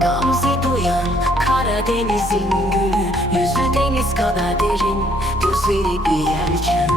Gamze duyan Karadeniz'in gülü Yüzü deniz kadar derin Gözleri bir yelken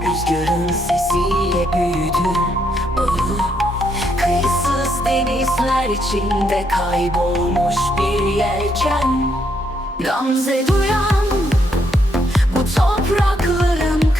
Rüzgarın sesiyle büyüdü oh. Kıyısız denizler içinde kaybolmuş bir yelken Gamze duyan Bu toprakların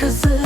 kızı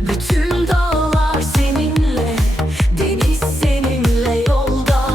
bütün dağlar seninle, deniz seninle yolda.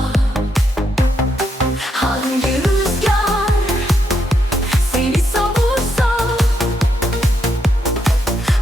Hangi rüzgar seni savursa,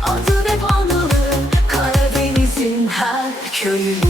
adın hep anılır Karadeniz'in her köyünde.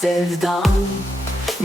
Sevdam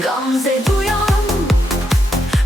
Gamze duyan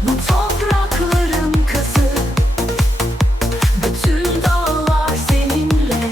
bu toprakların kızı. Bütün dağlar seninle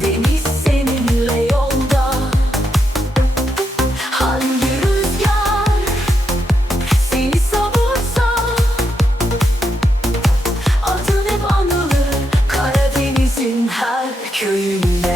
Deniz seninle yolda. Hangi rüzgar Seni savursa Adın hep anılır Karadeniz'in her köyünde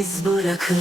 iz bırakır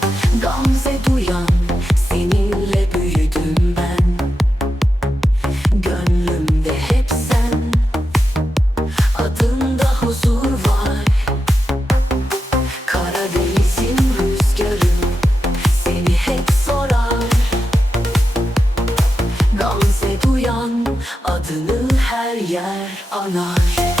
adını her yer anar